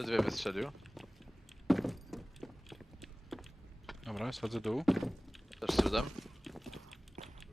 Te dwie wystrzelił. Dobra, schodzę dół. Też z trudem.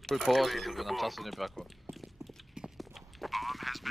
Chuj położył, żeby nam czasu nie brakło.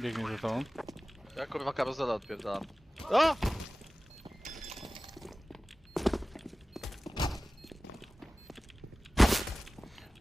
Biegnie za tobą. Ja kurwa karuzela odpierdalam. A!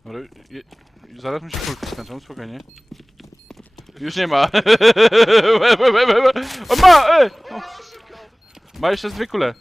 Dobra, je, zaraz mi się kulki skończą, spokojnie. Już nie ma. O ma! E! O. Ma jeszcze z dwie kule.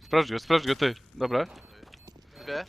Sprawdź go, sprawdź go ty. Dobra. Dwie?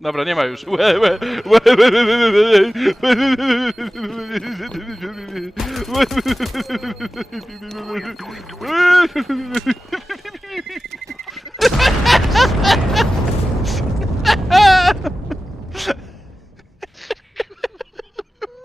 Dobra, nie ma już. Łe, łe, łe, łe, łe, łe, łe, łe.